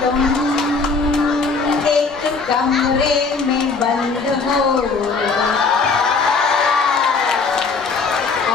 तुम एक कमरे में बंद हो।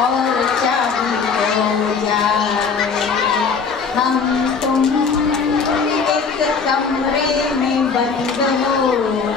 और चाबी हो जाए हम तुम एक कमरे में बंद हो।